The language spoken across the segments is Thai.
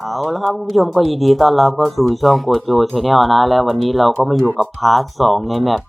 เอาละครับคุณผู้ชมก็ยินดีต้อนรับเข้าสู่ช่องโกโจชาแนลนะ แล้ววันนี้เราก็มาอยู่กับพาร์ทสองในแมป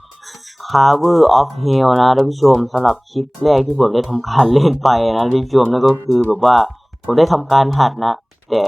Cover of Hell นะท่านผู้ชมสำหรับคลิปแรกที่ผมได้ทำการเล่นไปนะท่านผู้ชมนั่นก็คือแบบว่าผมได้ทำการหัดนะ แต่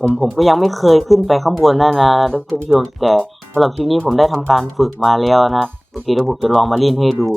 ผมผมก็ยังไม่เคยขึ้นไปข้างบนนั่นนะท่านผู้ชมแต่สำหรับคลิปนี้ผมได้ทำการฝึกมาแล้วนะโอเคเดี๋ยวผมจะลองมาเล่นให้ดู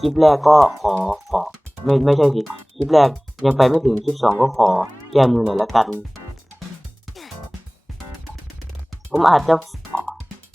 คลิปแรกก็ขอขอ ไม่ไม่ใช่สิคลิปแรกยังไปไม่ถึงคลิปสองก็ขอแก้มือหน่อยละกัน ผมอาจจะ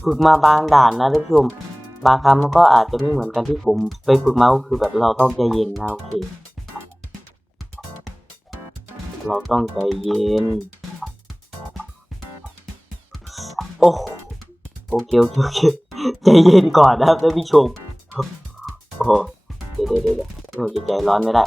ฝึกมาบางด่านนะท่านผู้ชมบางคำมันก็อาจจะไม่เหมือนกันที่ผมไปฝึกมาก็คือแบบเราต้องใจเย็นนะโอเค เราต้องใจเย็น โอ้โอเคโอเคโอเคใจเย็นก่อนนะครับท่านผู้ชมโอ้โหเดี๋ยวเดี๋ยวเดี๋ยว เดี๋ยวผมจะใจร้อนไม่ได้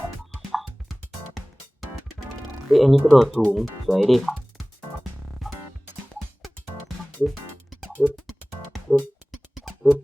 เฮ้ยอันนี้กระโดดสูง สวยดิปึ๊บปึ๊บปึ๊บปึ๊บ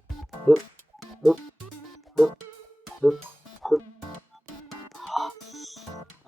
ปึ๊บปึ๊บปึ๊บปึ๊บปึ๊บ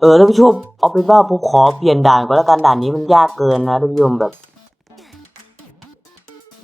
เออท่านผู้ชมเอาเป็นว่าผมขอเปลี่ยนด่านก็แล้วกันด่านนี้มันยากเกินนะท่านผู้ชมแบบ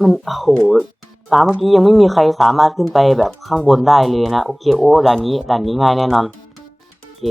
มันโอ้โห ตามเมื่อกี้ยังไม่มีใครสามารถขึ้นไปแบบข้างบนได้เลยนะ โอเคโอ้ด่านนี้ด่านนี้ง่ายแน่นอน โอเค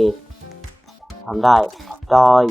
ทำได้จอย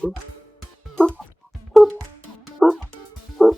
ปึ๊บปึ๊บปึ๊บปึ๊บปึ๊บ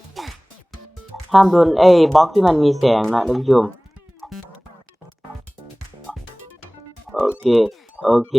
ห้ามโดนไอ้บล็อกที่มันมีแสงนะท่านผู้ชมโอเค โอเค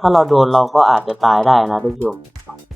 ถ้าเราโดนเราก็อาจจะตายได้นะท่านผู้ชม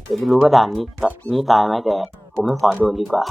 เดี๋ยวไม่รู้ว่าด่านนี้นี้ตายไหมแต่ ผมไม่ขอโดนดีกว่า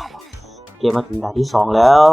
เกมมาถึงด่านที่สองแล้ว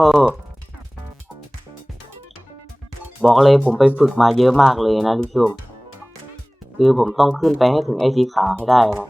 บอกเลยผมไปฝึกมาเยอะมากเลยนะทุกชม คือผมต้องขึ้นไปให้ถึงไอ้สีขาวให้ได้นะ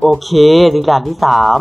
โอเคถึงด่านที่สาม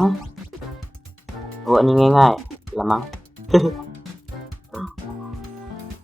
โอ้อันนี้ง่ายๆละมั้ง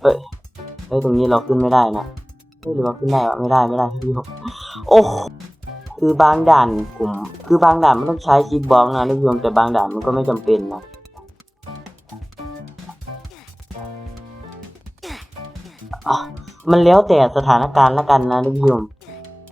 เอ้ยเฮ้ย ตรงนี้เราขึ้นไม่ได้นะ เฮ้หรือว่าขึ้นได้วะไม่ได้ไม่ได้พี่ผมโอ้คือบางด่านผมคือบางด่านมันต้องใช้คีย์บล็อกนะท่านผู้ชมแต่บางด่านมันก็ไม่จำเป็นนะมันแล้วแต่สถานการณ์ละกันนะท่านผู้ชม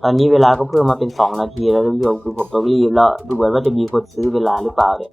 ตอนนี้เวลาก็เพิ่มมาเป็นสองนาทีแล้วท่านผู้ชมคือผมต้องรีบแล้วดูเหมือนว่าจะมีคนซื้อเวลาหรือเปล่าเนี่ย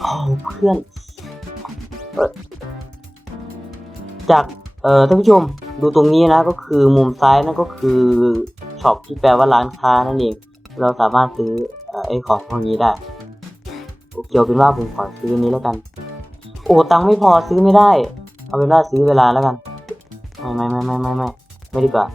โอ้เพื่อน จากเอ่อท่านผู้ชมดูตรงนี้นะก็คือมุมซ้ายนั่นก็คือช็อปที่แปลว่าร้านค้านั่นเอง เราสามารถซื้ออไอ้ของพวกนี้ได้โอเคเอาเป็นว่าผมขอซื้ออันนี้แล้วกัน โอ้ตังค์ไม่พอซื้อไม่ได้ เอาเป็นว่าซื้อเวลาแล้วกัน ไม่ไม่ไม่ไม่ไม่ไม่ไม่ดีกว่า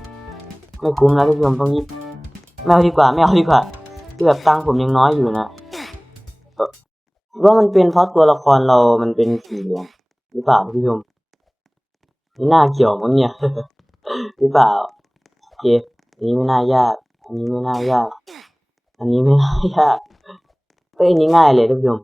ไม่คุ้มนะท่านผู้ชมตรงนี้ไม่เอาดีกว่าไม่เอาดีกว่าคือแบบตังค์ผมยังน้อยอยู่นะว่ามันเป็นเพราะตัวละครเรามันเป็นสีเหลืองหรือเปล่าท่านผู้ชม นี่หน้าเขียวมั้งเนี่ยหรือเปล่าโอเคอันนี้ไม่น่ายาก อันนี้ไม่น่ายาก อันนี้ไม่น่ายากเอ้ยอันนี้ง่ายเลยท่านผู้ชม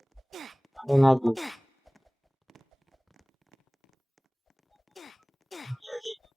ง่ายจริง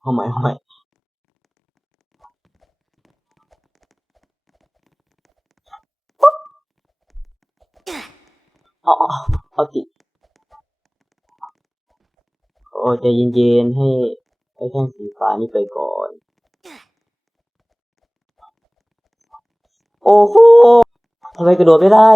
เอาใหม่เอาใหม่เอาเอาเอาติ โอ้ ใจเย็นๆ ให้ไอ้แท่งสีฟ้านี่ไปก่อน โอ้โหทำไมกระโดดไม่ได้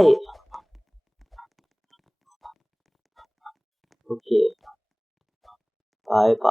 โอเค ไปไป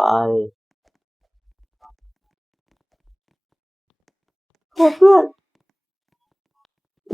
โอ้เพื่อน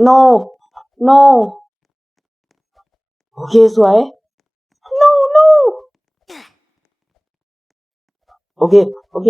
no no โอเค สวย no no โอเค โอเค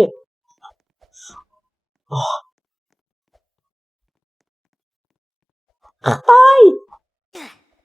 ตาย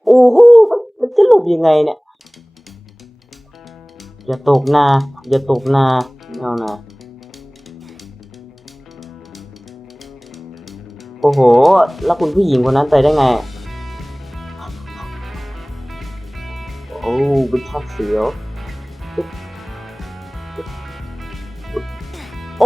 โอ้โหมันมันจะหลบยังไงเนี่ย อย่าตกนา อย่าตกนาเอานะโอ้โห แล้วคุณผู้หญิงคนนั้นไปได้ไง โอ้เป็นชอบเสียว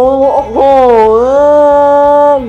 โอ้โหเอ้ย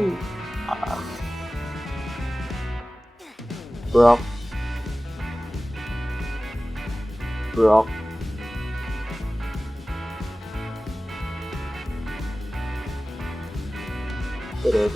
บล็อกล็อกเดี๋ยวข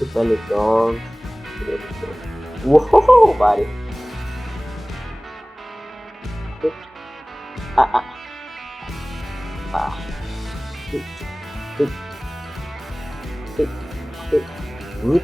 ึ้นไเออฮ่าตึ๊ดตึ๊ดตึ๊ดตึ๊ดตึ๊ด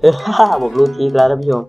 เออผมรู้ทีแล้วท่านผู้ชม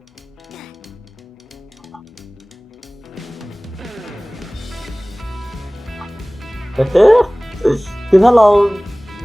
คือถ้าเรา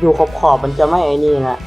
อยู่ขอบขอบมันจะไม่ไอ้นี่นะ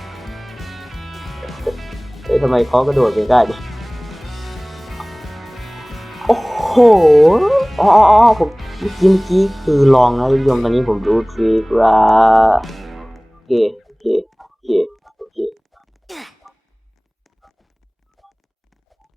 เอ้ยทำไมเขากระโดดไปได้ดิโอ้ โหอ๋ออ๋ออ๋อผมเมื่อกี้เมื่อกี้คือลองนะท่านผู้ชมตอนนี้ผมรู้ทริคละโอเคโอเคโอเคโอเค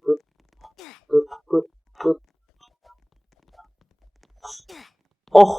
ปึ๊บปึ๊บปึ๊บโอ้โห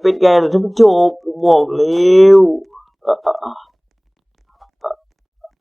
เป็นไงล่ะท่านผู้ชมผมบอกเร็วอ่อเอ่อเอ่อ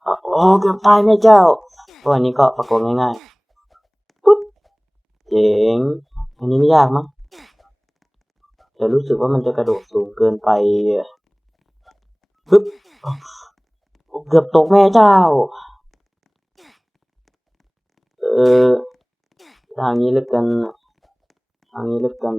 เอ่อโอ้เกือบตายแม่เจ้าตัวนี้ก็ประกบง่ายๆ เจ๋ง อันนี้ไม่ยากมั้งแต่รู้สึกว่ามันจะกระโดดสูงเกินไปปึ๊บเกือบตกแม่เจ้า เออ ทางนี้ลึกกัน ทางนี้ลึกกัน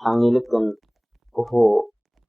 ทางนี้ลึกกัน โอ้โห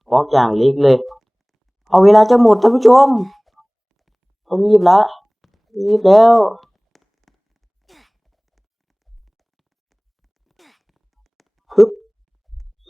บล็อกอย่างเล็กเลย เอาเวลาจะหมดท่านผู้ชม ต้องรีบละรีบแล้ว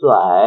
ปึ๊บสวย